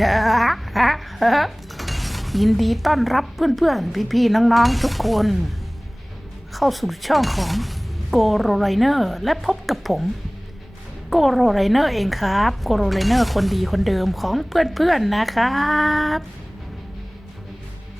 ย่าฮะฮะยินดีต้อนรับเพื่อนๆ พี่ๆ น้องๆ ทุกคน เข้าสู่ช่องของโกโรไรเนอร์และพบกับผมโกโรไรเนอร์เองครับโกโรไรเนอร์คนดีคนเดิมของเพื่อนๆ นะครับ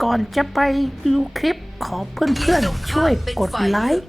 ก่อนจะไปดูคลิปขอเพื่อนๆ ช่วยกดไลค์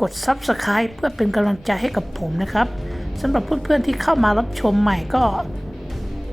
กด Subscribe เพื่อเป็นกำลังใจให้กับผมนะครับสำหรับเพื่อนๆ ที่เข้ามารับชมใหม่ก็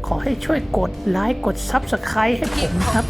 ขอให้ช่วยกดไลค์กด Subscribe ให้ผมนะครับ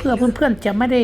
เพื่อเพื่อนๆจะไม่ได้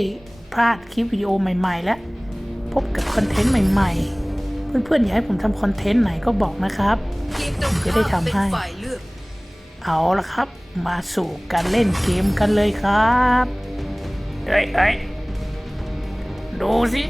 พลาดคลิปวิดีโอใหม่ ๆ และ พบกับคอนเทนต์ใหม่ ๆ เพื่อนๆอยากให้ผมทำคอนเทนต์ไหนก็บอกนะครับจะได้ทำให้ เอาละครับ มาสู่การเล่นเกมกันเลยครับเอ้ยเอ้ยดูสิ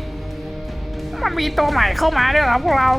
มันมีตัวใหม่เข้ามาด้วยเหรอพวกเรา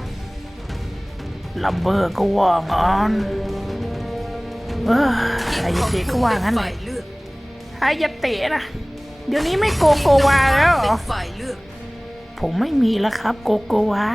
ลัมเบอร์ก็ว่างอน เออไอ้เตะก็ว่างั้นเลยไอ้ยาเตะนะ เดี๋ยวนี้ไม่โกโกวาแล้วเหรอฝ่ายเลือกผมไม่มีแล้วครับโกโกวา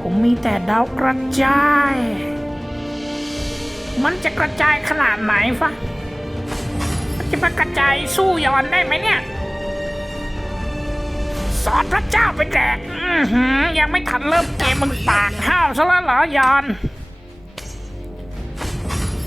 ผมมีแต่ดาวกระจาย มันจะกระจายขนาดไหนฟะมันจะมากระจายสู้ยอนได้ไหมเนี่ย สอนพระเจ้าไปแดกอื้อหือยังไม่ทันเริ่มเกมมึงปากห้าวซะแล้วเหรอยอน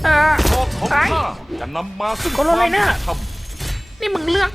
เออโลกของไอ้ข้าจะนำมาซึ่งโกโลไลเนอร์ความยุติธรรมนี่มึงเลือก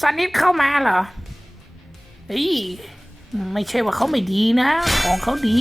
ซันนิดเข้ามาเหรอเฮ้ยไม่ใช่ว่าเขาไม่ดีนะ ของเขาดี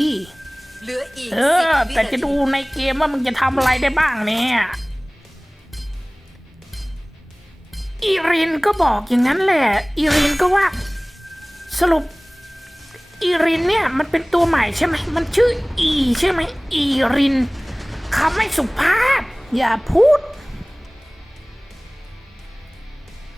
เหลืออีกเออ 10แต่จะดูในเกมว่ามึงจะทำอะไรได้บ้างเนี่ยอีรินก็บอกอย่างนั้นแหละ อีรินก็ว่า สรุป อีรินเนี่ย มันเป็นตัวใหม่ใช่ไหม มันชื่ออีใช่ไหมอีริน คำไม่สุภาพ อย่าพูด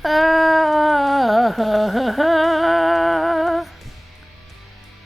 เออ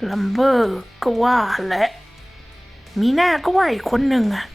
ลัมเบอร์ก็ว่าและ มีหน้าก็ว่าอีกคนหนึ่งอะ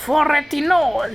ฟอเรติโน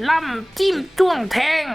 ล่ำจิ้มจ้วงแทง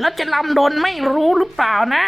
แล้วจะลำโดนไม่รู้หรือเปล่านะ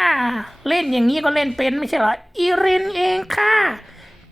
เล่นอย่างนี้ก็เล่นเป็นไม่ใช่เหรอ อีรินเองค่ะ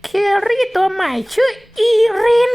เครี่ตัวใหม่ชื่ออีริน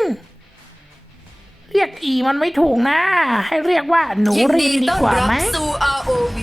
เรียกอีมันไม่ถูกนะ ให้เรียกว่าหนูยินริดีนดีต้อนกว่ารับไหมสู่ ROV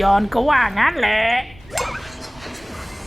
ยอนก็ว่างั้นแหละ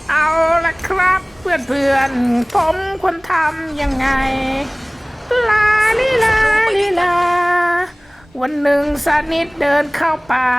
เอาละครับเพื่อนเพื่อนๆผมควรทำยังไง ลาลิลาลิลา วันหนึ่งสานิดเดินเข้าป่า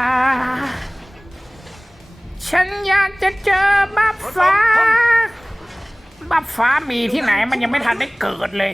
ฉันอยากจะเจอบัฟฟ้า บัฟฟ้ามีที่ไหนมันยังไม่ทันได้เกิดเลย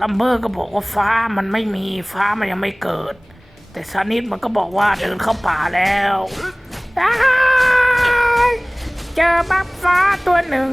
ลัมเบอร์ก็บอกว่าฟ้ามันไม่มีฟ้ามันยังไม่เกิด แต่ซานิดมันก็บอกว่าเดินเข้าป่าแล้วเจอบัฟฟ้าตัวหนึ่ง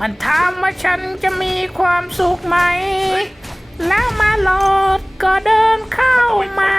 มันถามว่าฉันจะมีความสุขไหม แล้วมาหลอดก็เดินเข้ามา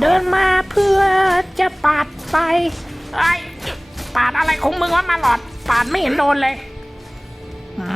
เดินมาเพื่อจะปาดไปไอ้ปาดอะไรของมึงวะมาหลอดปาดไม่เห็นโดนเลย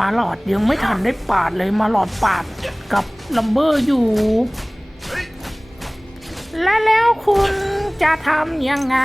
มาหลอดยังไม่ทันได้ปาดเลยมาหลอดปาดกับลัมเบอร์อยู่ และแล้วคุณจะทำยังไง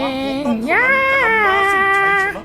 ความถูกต้องของย่ามันนำมาซึ่งชัยชนะ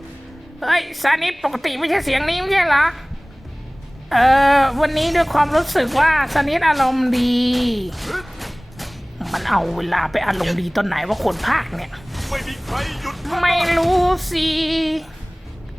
เฮ้ยซานิปกติไม่ใช่เสียงนี้ไม่ใช่เหรอ เออวันนี้ด้วยความรู้สึกว่าสนิอารมณ์ดี มันเอาเวลาไปอารมณ์ดีตอนไหนว่าคนภาคเนี่ย ไม่มีใครหยุด ไม่รู้สิ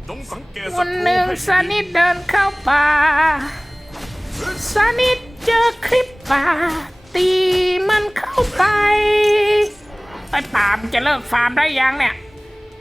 จงสังเกตวันหนึ่งให้สนิทเดินเข้าป่าสนิทเจอคลิปป่า ตีมันเข้าไปไอ้ป่ามนจะเลิกฟาร์มได้ยังเนี่ย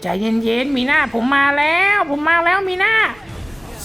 ใจเย็นๆมีหน้าผมมาแล้ว ผมมาแล้วมีหน้า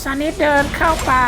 สนิทเดินเข้าป่า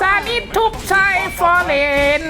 สนิททุบใส่ฟอเรน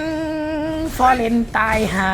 ฟอเรนตายหา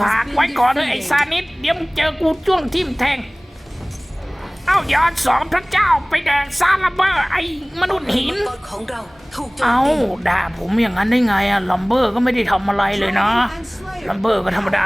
ฝากไว้ก่อนเลยไอ้ซานิดเดี๋ยวมึงเจอกูจ้วงทิ่มแทง เอ้ายอดสองพระเจ้าไปแดกซาลาเบอร์ไอ้มนุษย์หินมังกรของเราถูกโจมเอ้าตีด่าผมอย่างนั้นได้ไงอะลัมเบอร์ก็ไม่ได้ทำอะไรเลยนะลัมเบอร์ก็ธรรมดา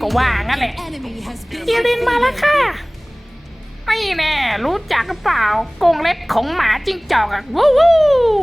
ก็ว่างั้นแหละเยรินมาแล้วค่ะไม่แน่ รู้จักกระเปล่ากรงเล็บของหมาจิ้งจอกอะวู้วู้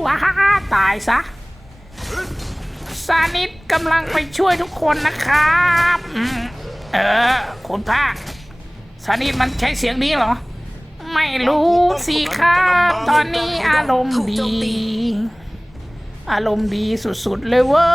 อ่าฮ่าฮ่าตายซะซานิดกำลังไปช่วยทุกคนนะครับอืมเออคุณภาค ซานิดมันใช้เสียงนี้เหรอ ไม่รู้สิครับตอนนี้อารมณ์ดี อารมณ์ดีสุดๆเลยเว้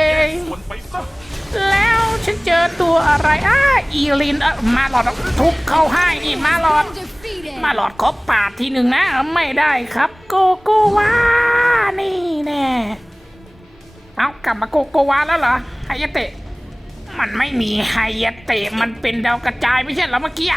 ยส่วนไปซะแล้วฉันเจอตัวอะไรอ้าอีลินเอ่อมาหลอดทุบเข้าให้นี่มาหลอด มาหลอดขอปาดทีหนึ่งนะ ไม่ได้ครับ โกโกวานี่แน่เอากลับมาโกโกวาแล้วเหรอไฮยาเตะ มันไม่มีไฮยเตะมันเป็นดาวกระจายไม่ใช่เหรอเมื่อกี้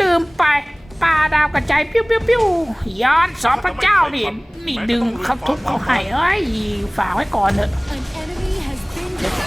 ลืมไปปลาดาวกระจายปิ้วปิ้วปิ้วย้อนสอบพระเจ้าดินี่ดึงเขาทุบเขาให้เอ้ยฝากไว้ก่อนเถอะ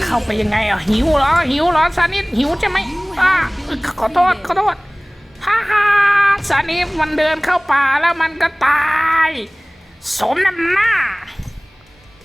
เข้าไปยังไงอะหิวเหรอหิวเหรอซานิดหิวใช่ไหมอ่าขอโทษขอโทษฮ่าฮ่าซานิดมันเดินเข้าป่าแล้วมันก็ตาย สมน้ำหน้า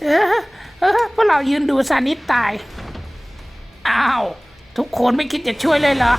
เออเออพวกเรายืนดูซานิดตาย อ้าว ทุกคนไม่คิดจะช่วยเลยเหรอ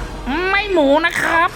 ไม่หมูนะครับ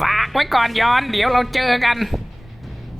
ฝากไว้ก่อนย้อน เดี๋ยวเราเจอกัน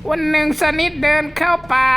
วันหนึ่งสนิทเดินเข้าป่า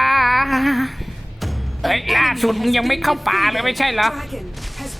เอ้ยล่าสุดมึงยังไม่เข้าป่าเลยไม่ใช่เหรอ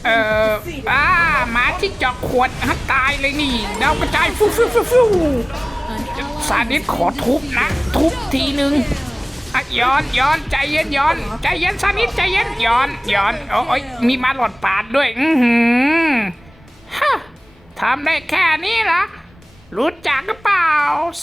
เอ่ออ้าหมาที่เจาะขวดฮะตายเลยนี่ดาวกระจายฟูฟูฟูฟูสาดิสขอทุบนะ ทุบทีหนึ่ง อะย้อนย้อนใจเย็นย้อน ใจเย็นสานิดใจเย็นย้อนย้อนโอ้ยมีมาหลอดปาดด้วย อือหือฮะทำได้แค่นี้เหรอรู้จักหรือเปล่า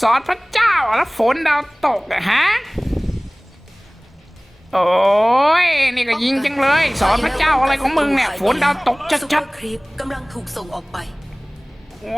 สอนพระเจ้าแล้วฝนดาวตกอะฮะโอ้ยนี่ก็ยิงจังเลย สอนพระเจ้าอะไรของมึงเนี่ย ฝนดาวตกชัดร์ครีปกำลังถูกส่งออกไปๆ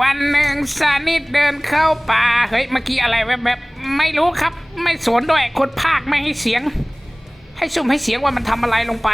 วันหนึ่งซานิดเดินเข้าป่า เฮ้ย เมื่อกี้อะไรแบบแบบไม่รู้ครับ ไม่สนด้วย คนภาคไม่ให้เสียง ให้ซุ่มให้เสียงว่ามันทำอะไรลงไป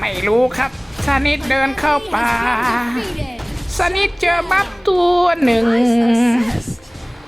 ไม่รู้ครับซานิดเดินเข้าป่าซานิดเจอบัฟตัวหนึ่ง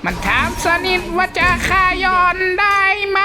มันถามซานิดว่าจะฆ่ายอนได้ไหม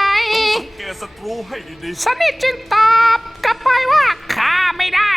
แกศัตรูให้ดีสนิทจึงตอบกลับไปว่าฆ่าไม่ได้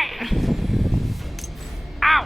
อ้าว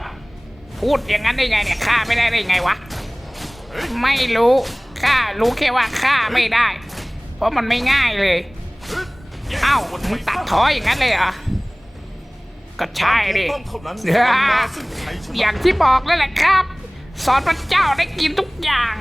พูดอย่างนั้นได้ไงเนี่ยฆ่าไม่ได้ได้ไงวะ ไม่รู้ข้ารู้แค่ว่าฆ่าไม่ได้ เพราะมันไม่ง่ายเลยๆอ้าวมึงตัดท้ออย่างนั้นเลยเหรอก็ใช่ดิต้องเท่านั้นเดี๋ยวนำมาซึ่งชัยชอนะย่างที่บอกนั่นแหละครับ สอนพระเจ้าได้กินทุกอย่าง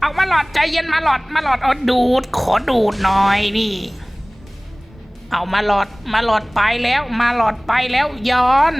เอามาหลอดใจเย็นมาหลอดมาหลอดเอาดูด ขอดูดหน่อยนี่ เอามาหลอดมาหลอดไปแล้ว มาหลอดไปแล้วย้อน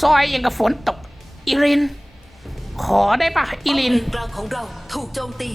ซอยยังกับฝนตก อิริน ขอได้ปะอิรินกลางของเราถูกโจมตี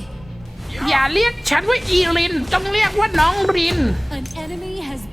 อย่าเรียกฉันว่าอีริน ต้องเรียกว่าน้องริน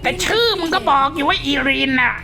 แต่ชื่อมึงก็บอกอยู่ว่าอีรินน่ะ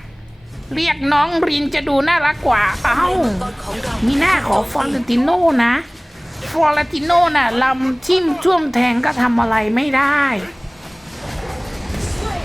เรียกน้องรินจะดูน่ารักกว่า เอ้าตอนของเรามีหน้าขอฟอร์เรนติโน่นะฟอร์เรนติโน่น่ะลำทิ่มช่วมแทงก็ทำอะไรไม่ได้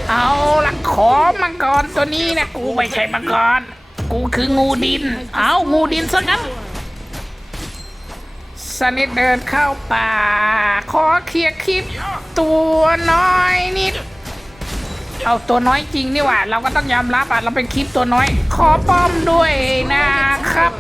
เอาละขอมังกรตัวนี้นะกูไม่ใช่มังกร กูคืองูดิน เอางูดินซะงั้นสนิทเดินเข้าป่า ขอเคลียร์คลิปตัวน้อยนิด เอาตัวน้อยจริงนี่หว่า เราก็ต้องยอมรับอะ เราเป็นคลิปตัวน้อย ขอป้อมด้วยนะครับ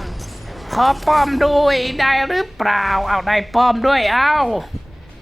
ขอป้อมด้วยได้หรือเปล่า เอาได้ป้อมด้วย เอา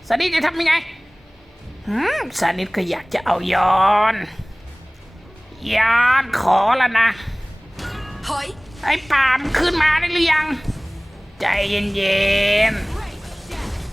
สนิทจะทำยังไงหืมสนิทก็อยากจะเอาย้อนย้อนขอแล้วนะ ถอย ไอ้ปามขึ้นมาได้หรือยัง ใจเย็น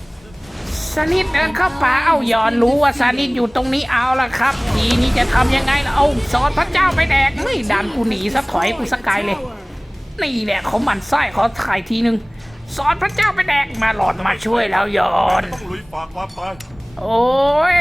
ๆสนิทเดินเข้าป่าเอาย้อนรู้ว่าสนิทอยู่ตรงนี้เอาละครับ ทีนี้จะทำยังไงล่ะเอาสอนพระเจ้าไปแดกไม่ดันกูหนีซะถอยกูสกายเลย นี่แหละเขาหมันไส้เขาถ่ายทีนึงสอนพระเจ้าไปแดกมาหลอดมาช่วยแล้วย้อน ต้องลุยฝาความตายโอ้ย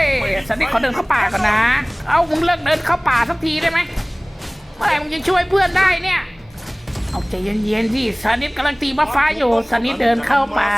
สนิทเขาเดินเข้าป่าก่อนนะ เอามึงเลิกเดินเข้าป่าสักทีได้ไหมเมื่อไหร่มึงจะช่วยเพื่อนได้เนี่ย เอาใจเย็นๆสิสนิทกำลังตีมาฟ้าอยู่สนิทเดินเข้าป่า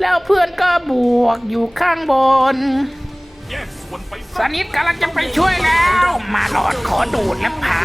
แล้วเพื่อนก็บวกอยู่ข้างบนแยกส่วนไปสซะนิทกำลังจะไปช่วยแล้ว มาหลอดขอดูดและพา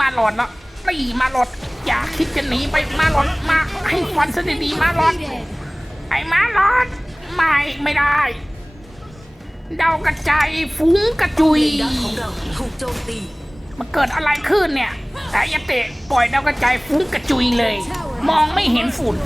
มาหลอดแล้วตีมาหลอด อย่าคิดจะหนีไปมาหลอดมาให้ฟันสนิทดีมาหลอด ไอ้มาหลอด ไม่ไม่ได้ เดากระจายฟุ้งกระจุยดักของเราถูกโจมตี มันเกิดอะไรขึ้นเนี่ยสายเตะปล่อยดาวกระจายฟุ้งกระจุยเลย มองไม่เห็นฝุ่น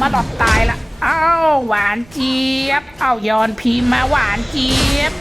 มาดอดตายละ อ้าวหวานเจี๊ยบ เอายอนพีมาหวานเจี๊ยบ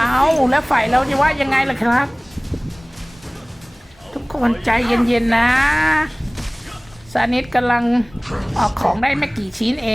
เอาแล้วฝ่ายเราจะว่ายังไงล่ะครับ ทุกคนใจเย็นๆนะสซานิดกำลังออกของได้ไม่กี่ชิ้นเอ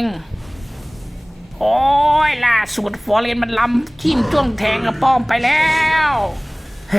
งโอ้ยล่าสุดฟอร์เรนมันลำทิ่มจ้วงแทงกระป้อมไปแล้ว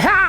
ฮ่า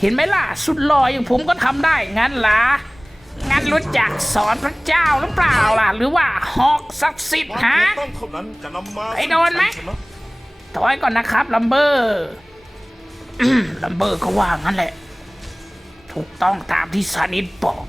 เห็นไหมล่ะ สุดหล่ออย่างผมก็ทำได้งั้นล่ะงั้นรู้จักสอนพระเจ้าหรือเปล่าล่ะ หรือว่าหอกศักดิ์สิทธิ์ความฮะถูกต้องเท่านั้นจะนำมาไอ้โดนไหมซึ่งชัยชะถอยก่อนนะครับลัมเบอร์อืมลัมเบอร์ก็ว่างั้นแหละ ถูกต้องตามที่ซานิดบอก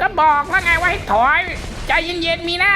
ก็บอกแล้วไงว่าให้ถอย ใจเย็นๆมีหน้า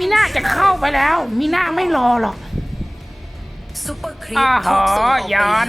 มีหน้าจะเข้าไปแล้ว มีหน้าไม่รอหรอก ซุปเปอร์ครีอ้าปหถูกส่งออกไปยอน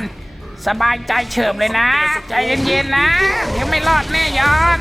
สบายใจเฉิบเลยนะ ใจเย็นๆนะเดี๋ยวไม่รอดแน่ยอน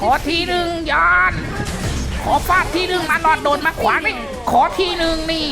ขอทีหนึ่งยอน ขอฟาดทีหนึ่งมาหลอดโดนมาขวางนี่ขอทีหนึ่งนี่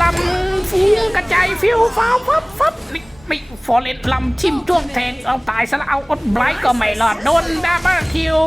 ลำฟุ้งกระจายฟิวฟ้าวฟับฟับนี่ไม่ฟอร์เรนลำทิมจ้วงแทงเอาตายซะแล้วเอาอดไบรท์ก็ไม่หลอดโดนดับเบิลคิว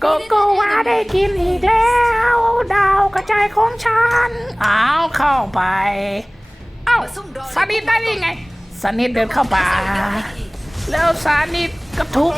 โกโกวาได้กินอีกแล้ว ดาวกระจายของฉันเอาวเข้าไปเอ้าซานิดได้ยังไงซานิดเดินเข้าป่าแล้วซานิดก็ทุบ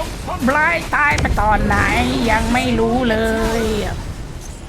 ไบรท์ตายไปตอนไหนยังไม่รู้เลย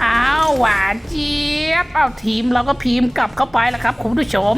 อ้าวหวานเจี๊ยบเอาทีมเราก็พิมพ์กลับเข้าไปแล้วครับ คุณผู้ชม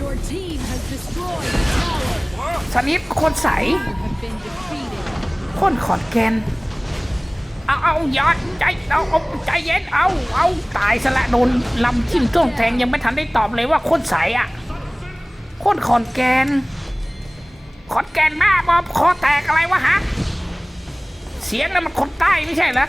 Your team has destroyed a tower. สนิทคนใสคนขอนแกน เอาเอายอดใจเอาเอาใจเย็นเอาเอาตายซะละโดนลำทิ่มจ้วงแทงยังไม่ทันได้ตอบเลยว่าคนใสอะคนขอนแกน ขอนแกนมากบอคอแตกอะไรวะฮะเสียงนั้นมันคนใต้ไม่ใช่เหรอ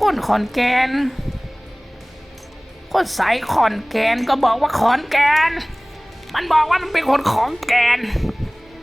คนขอนแกนคนใสขอนแกนก็บอกว่าขอนแกน มันบอกว่ามันเป็นคนของแกน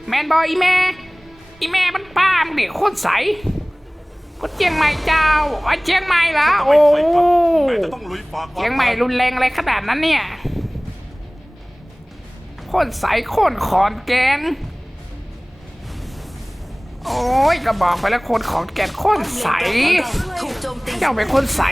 แมนบอยอีแม่อีแม่มันป้ามันเด็กโคตรใส คนเชียงใหม่เจ้าอ๋อเชียงใหม่เหรอจะโอ้ไม่ถอยกลับแม้จะต้องลุยฝ่าความเชียงใหม่รุนแรงอะไรขนาดนั้นเนี่ยโคนใสโคนขอนแกน โอ้ยก็บอกไปแล้วคนขอนแกนโคนใส ถูกโจมตีเจ้าเป็นคนใส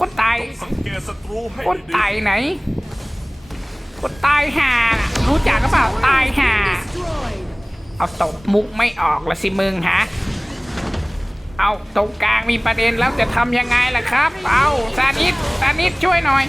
คนตายสังเกตศัตรูให้คนดีตายไหนคนตายห่าน่ะรู้จักก็เปล่าตายห่า Destroyed. เอาตกมุกไม่ออกละสิมึงฮะ เอาตรงกลางมีประเด็นแล้วจะทำยังไงล่ะครับ เอาซานิดซานิดช่วยหน่อย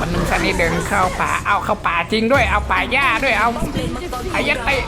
วันนึงซานิดเดินเข้าป่า เอาเข้าป่าจริงด้วย เอาป่าหญ้าด้วย เอาเป็นมังกรอายเตะ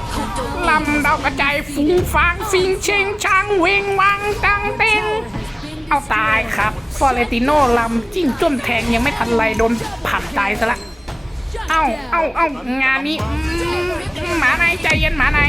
ลำดาวกระจายฟุ้งฟางฟิงเชงช่างเวงวังตังเต็งเอาตายครับ ฟอเรติโน่ลำจิ้งจ้วมแทงยังไม่ทันไรโดนผัดตายซะละ เอ้า เอ้า เอ้างานนี้หมาในใจเย็นหมาใน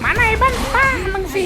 หมาในบ้านป้ามึงสิ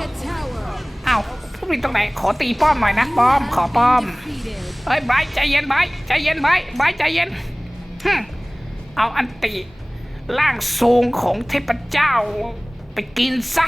Destroyed a tower. เอ้าผู้ผิดตรงไหน ขอตีป้อมหน่อยนะป้อม ขอป้อม Defeated. เฮ้ยไบรท์ใจเย็นไบรท์ใจเย็นไบรท์ไบรท์ใจเย็นฮึมเอาอันติร่างทรงของเทพเจ้าไปกินซะ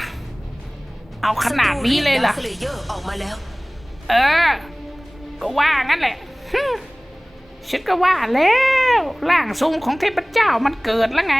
เอาขนาดนี้เลยเหรอศัตรูรีดดาร์คสเลเยอร์ออกมาแล้วเออ ก็ว่างั้นแหละฮึมฉันก็ว่าแล้วร่างทรงของเทพเจ้ามันเกิดแล้วไง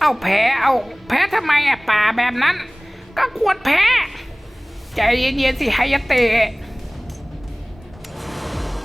เอาแพ้เอาแพ้ทำไมอะป่าแบบนั้น ก็ควรแพ้ ใจเย็นๆสิไฮยาเตะ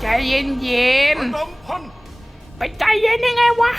ใจเย็นระดมพันๆ ไปใจเย็นยังไงวะ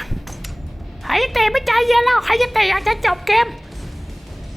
ไฮยาเตะไม่ใจเย็นแล้วไฮยาเตะอยากจะจบเกม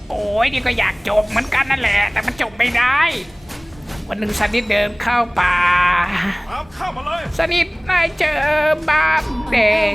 โอ้ยนี่ก็อยากจบเหมือนกันนั่นแหละ แต่มันจบไม่ได้ วันหนึ่งสนิทเดินเข้าป่า ตามข้ามาเลย สนิท ได้เจอบาบแดง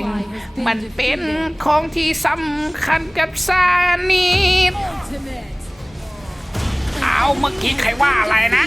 มันเป็นของที่สำคัญกับสนิท Ultimate. เอาเมื่อกี้ใครว่าอะไรนะ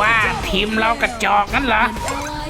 ว่าทีมเรากระจอกนั่นเหรอ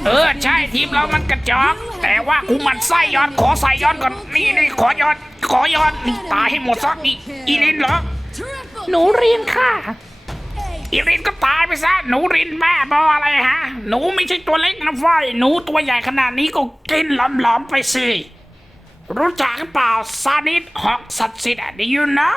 เออใช่ทีมเรามันกระจอก แต่ว่ากูมันไส้ย้อนขอใส่ย้อนก่อนนี่นี่ขอย้อนขอย้อนนี่ตายให้หมดซะนี่อีลินเหรอ หนูเรียนค่ะ อีรินก็ตายไปซะ หนูรินแม่บออะไรฮะ หนูไม่ใช่ตัวเล็กนะฝ้ายหนูตัวใหญ่ขนาดนี้ก็กินหลอมๆไปสิ รู้จักหรือเปล่าซานิดหอกศักดิ์สิทธิ์อะ Do you know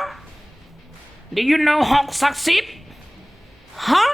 Do you know หอกศักดิ์สิทธิ์ฮะ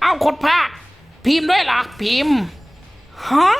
เอาคนภาค พิมพ์ด้วยเหรอพิมพ์ฮะ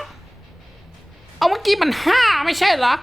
เอาเมื่อกี้มันห้าไม่ใช่เหรอ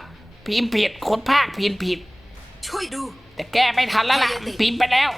พิมพ์ผิดคนภาคพิมพ์ผิด ช่วยดู แต่แก้ไม่ทันแล้วล่ะพิมพ์ไปแล้ว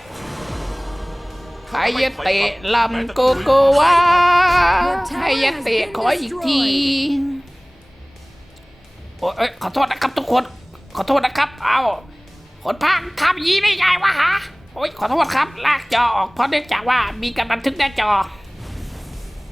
ไฮยะเตะลำโกโกวาไฮยะเตะขออีกทีโอ้ยเอ้ยขอโทษนะครับทุกคน ขอโทษนะครับ เอาคนภาคทำอยางนี้ได้ไงวะฮะ โอ๊ยขอโทษครับ ลากจอออกเพราะเนื่องจากว่ามีการบันทึกหน้าจอ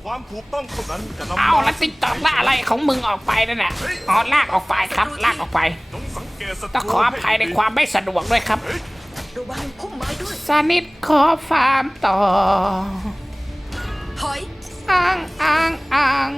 ความถูกต้องเท่านั้นจะนำเอามาแล้วติ๊กตอกละอะไรของมึงออกไปนั่นน่ะอ๋อลากออกไปครับ ลากออกไปจงสังเกตศัตรูต้องขออภัยในความไม่สะดวกด้วยครับ ระวังพุ่มไม้ด้วยสานิทขอฟาร์มต่อถอยอ้างอ้างอ้าง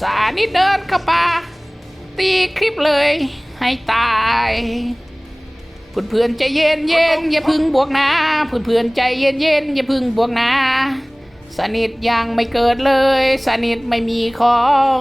สานิทเดินเข้าป่าตีคลิปเลย ให้ตายเพื่อนๆใจเย็นเย็นๆอย่าพึ่งบวกนะเพื่อนๆใจเย็นเย็นๆอย่าพึ่งบวกนะสนิทยังไม่เกิดเลย สนิทไม่มีของ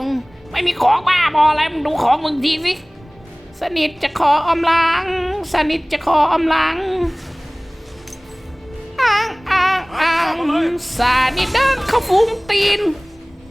ไม่มีของบ้าบออะไรมึงดูของมึงทีสิสนิทจะขออมหลัง สนิทจะขออมหลังอ้างอ้างอ้างสานิเดินเข้าฟุ้งตีน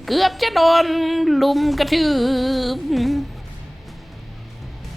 เกือบจะโดนลุมกระทืบ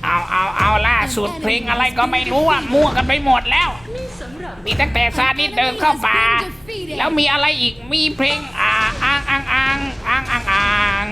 เอาเอาเอาล่าสุดเพลงอะไรก็ไม่รู้อะมั่วกันไปหมดแล้ว มีตั้งแต่ซานิเดินเข้าป่า แล้วมีอะไรอีกมีเพลงอ่าอ้างอ้างอ้างอ้างอ้างอ้าง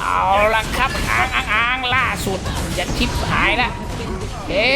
เอาละครับอ้างอ้างอ้างล่าสุดจะทิพหายละเฮ้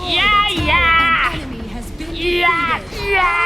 เฮ้เฮ้ Has destroyed Yeah, yeah. An enemy has been ยา defeated. ยา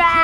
ยา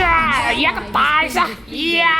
ยายาก็ตายซะยา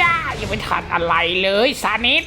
ยายังไม่ทันอะไรเลยสานิท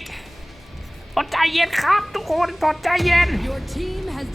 ปลดใจเย็นครับ ทุกคนปลดใจเย็น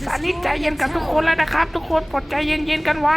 สานิทใจเย็นกับทุกคนแล้วนะครับ ทุกคนปลดใจเย็นๆกันไว้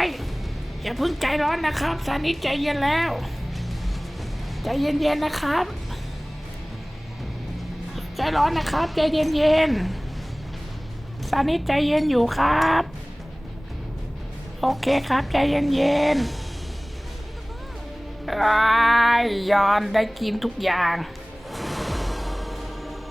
อย่าเพิ่งใจร้อนนะครับสานิทใจเย็นแล้ว ใจเย็นๆนะครับ ใจร้อนนะครับ ใจเย็นๆ สานิทใจเย็นอยู่ครับ โอเคครับใจเย็นๆไอ้ายยอนได้กินทุกอย่าง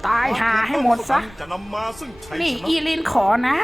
ตายหาให้หมดซะ จะนำมาซึ่งชัยนี่ชนะอีลินขอนะ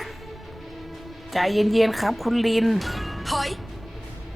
ใจเย็นๆครับคุณลิน ถอย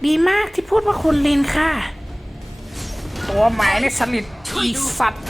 ดีมากที่พูดว่าคุณลินค่ะ ตัวหมายในสลิดอีสัตว์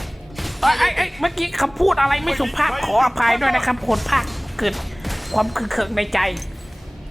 เอ้ยเอ้ยเอ้ยเมื่อกี้คำพูดอะไรไม่สุภาพขออภัยด้วยนะครับคนภาค เกิดความคือเคืองในใจ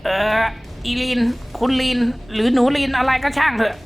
เอออีลิน คุณลิน หรือหนูลินอะไรก็ช่างเถอะ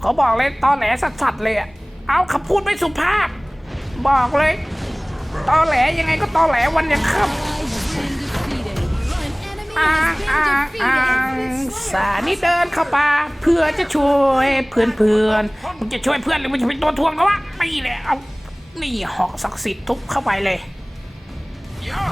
เขาบอกเลยตอแหลสัดๆเลยอะเอาคำพูดไม่สุภาพ บอกเลย ตอแหลยังไงก็ตอแหลวันยังค่ำอ้างอ้างอ้างสานี่เดินเข้าป่าเพื่อจะช่วยเพื่อนเพื่อนมึงจะช่วยเพื่อนหรือมึงจะเป็นตัวทวงเขาวะนี่แหละเอานี่หอกศักดิ์สิทธิ์ทุบเข้าไปเลย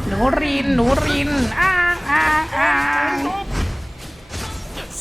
หนูริน หนูริน อ้างอ้างอ้าง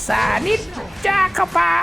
สานิดจ้าเข้าป่า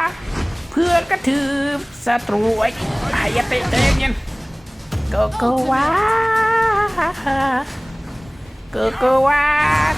เพื่อนกระถือศัตรูไอ้ไอ้ยาเตะเตะเย็นโกโกวาโกโกวา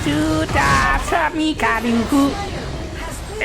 ชื่อจาชามีการิงกุ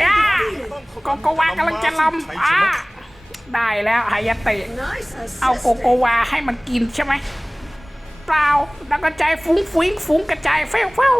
อ้าโกโกวากำลังจะลำอ้าได้แล้วหายาเตะเอาโกโกวาให้มันกินใช่ไหม ปล่าแล้วกระจายฟุ้งฟิ้งฟุ้งกระจายเฟ้วเฟ้ว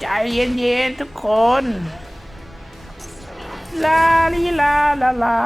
ใจเย็นๆทุกคน ลาลีลาลาลา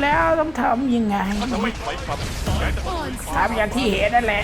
แล้วต้องทำยังไงจะไม่ถอยกลับแกจะต้องทำอย่างที่เห็นนั่นแหละ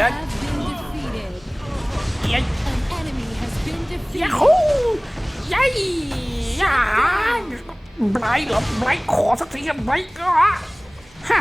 You have been defeated. ยัย An enemy has been ยา defeated. ฮูยัยยา ไบรท์เหรอไบรท์ขอสักทีกันไบรท์ก็ฮะ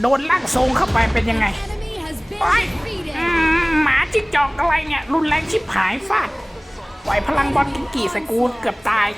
โดนล่างทรงเข้าไปเป็นยังไง Enemy has been ไอ้ย defeated. อืมหมาจิ้งจอกอะไรเนี่ย รุนแรงชิบหายฟาดปล่อยพลังบอลกิงกี่ใส่กูเกือบตาย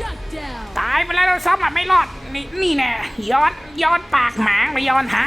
Shut down. ตายไปแล้วเราซ้ำอะไม่รอด นี่นี่แน่ย้อนย้อนปากหมาไปย้อนฮะ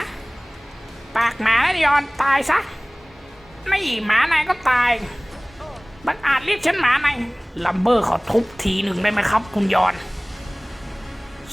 ปากหมาแล้วย้อนตายซะนี่หมานายก็ตายบังอาจเรียกฉันหมานายลัมเบอร์ขอทุบทีหนึ่งได้ไหมครับ คุณยอน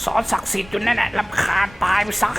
สอนศักดิ์สิทธิ์จนนั่นแหละลำคาญตายไปซะ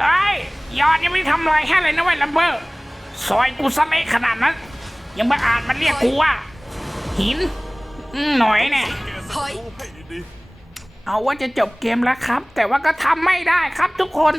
ไอ้ยยอนยังไม่ทำอะไรให้เลยนะเว้ยลัมเบอร์ซอยกูซะเละขนาดนั้น ยังบังอาจมันเรียกกูว่า หินอืมหน่อยแน่ถอย เอาว่าจะจบเกมแล้วครับ แต่ว่าก็ทำไม่ได้ครับทุกคน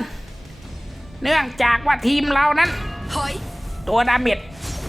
เนื่องจากว่าทีมเรานั้น ถอย ตัวดาเมจ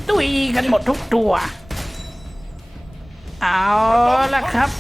ตุยกันหมดทุกตัว เอาละครับ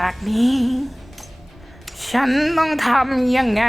ากนี้ ฉันต้องทำยังไง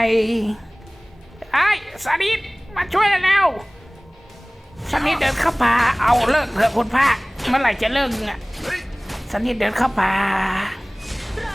ไอ้ยสานิทมาช่วยแล้วสานิทเดินเข้าป่าเอาเลิกเถอะคุณภาคเมื่อไหร่จะเลิกอะๆเฮ้ยสานิทเดินเข้าป่า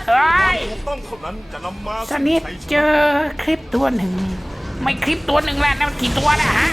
เฮ้ยถูกต้องเท่านั้นจะนำมาสนิทชัยชะเจอคลิปตัวหนึ่ง ไม่คลิปตัวหนึ่งแหละนะกี่ตัวนะฮะ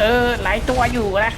เออหลายตัวอยู่นะ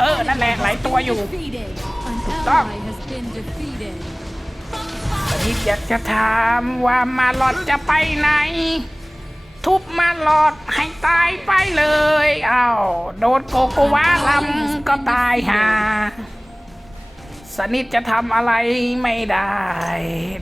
เออนั่นแหละหลายตัวอยู่ Defeated. An Stop. สนิทอยากจะถามว่ามาหลอดจะไปไหน ทุบมาหลอดให้ตายไปเลยเอ้าโดนโกโกวาลำก็ตายหาสนิทจะทำอะไรไม่ได้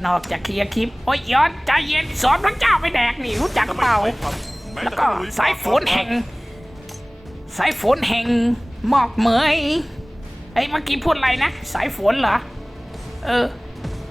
นอกจากเคลียร์คลิป โอ้ยย้อนใจเย็นสอนพระเจ้าไปแดกนี่รู้จักเป๋าแล้วก็สายฝนแห่ง สายฝนแห่งหมอกเหมยเอ้เมื่อกี้พูดอะไรนะ สายฝนเหรอ เออ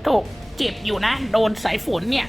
ถูก เจ็บอยู่นะ โดนสายฝนเนี่ย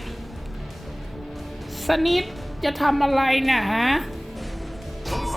สนิทจะทำอะไรนะฮะ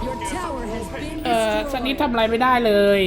Your tower has been เออสนิท destroyed. ทำอะไรไม่ได้เลย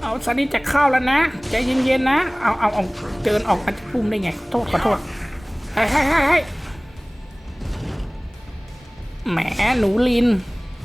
เอาสนิทจะเข้าแล้วนะใจเย็นๆนะ เอาเอาเอาเดินออกมาจากปุ่มได้ไง โทษขอโทษเฮ้ยเฮ้ยเฮ้ยเฮ้ยแหมหนูลิน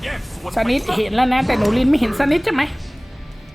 แยกส่วนสนิทเห็นแล้วนะ แต่หนูลินไม่เห็นสนิทใช่ไหม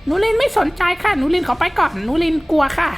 หนูลินไม่สนใจค่ะหนูลินขอไปก่อนหนูลินกลัวค่ะ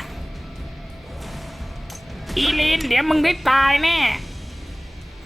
อีลิน เดี๋ยวมึงได้ตายแน่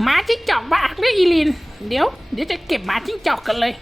หมาจิ้งจอกบ้าเรียกอีลิน เดี๋ยว เดี๋ยวจะเก็บหมาจิ้งจอกกันเลย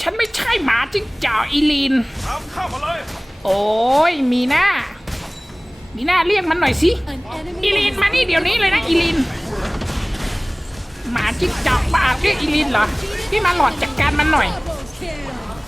ฉันไม่ใช่หมาจิ้งจอกอีลิน ตามข้ามาเลยโอ้ยมีหน้า มีหน้าเรียกมันหน่อยสิ An enemy อีลินมานี่เดี๋ยวนี้เลยนะอีลิน หมาจิ้งจอกบ้าเรียกอีลินเหรอพี่มาหลอดจัดการมันหน่อย double kill.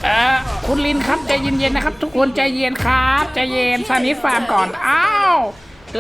เออคุณลินครับใจเย็นๆนะครับ ทุกคนใจเย็นครับใจเย็นซานิสฟาร์มก่อนอ้าว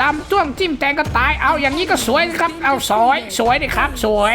ลำจ้วงจิ้มแตงก็ตายเอาอย่างนี้ก็สวยครับ เอาสวยสวยดิครับ สวย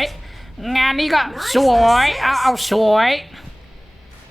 งานนี้ก็สวยเอาเอาสวย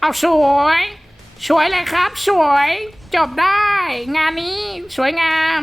เอาสวย สวยเลยครับ สวย จบได้ งานนี้สวยงาม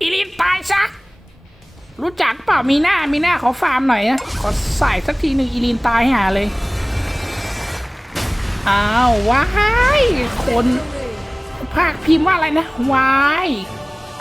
อีลินตายซะรู้จักเปล่ามีหน้ามีหน้าขอฟาร์มหน่อยนะขอใส่สักทีหนึ่งอีลินตายหาเลย อ้าวว้ายคนภาคพิมพ์ว่าอะไรนะวาย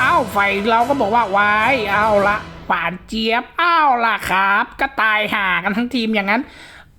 อ้าวไฟเราก็บอกว่าวายเอาวละหวานเจี๊ยบอ้าวละครับ ก็ตายห่ากันทั้งทีมอย่างนั้น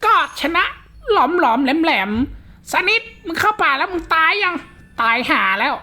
ก็ชนะหลอมหลอมแหลมแหลมๆสนิทมึงเข้าป่าแล้วมึงตายยังตายห่าแล้ว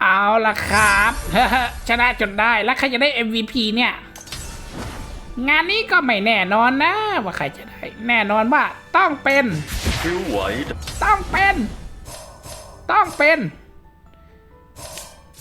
เอาละครับชนะจนได้แล้วใครจะได้ MVP เนี่ย งานนี้ก็ไม่แน่นอนนะว่าใครจะได้ แน่นอนว่าต้องเป็นต้องเป็น ต้องเป็น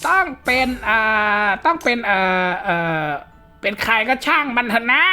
ต้องเป็นอ่าต้องเป็นเอ่อเอ่อเป็นใครก็ช่างมันเถอะนะ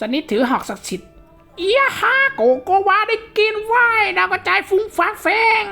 สนิทถือหอกศักดิ์สิทธิ์เอียฮาโกโกวาได้กินไหวดาวกระจายฟุ้งฟ้าแฟง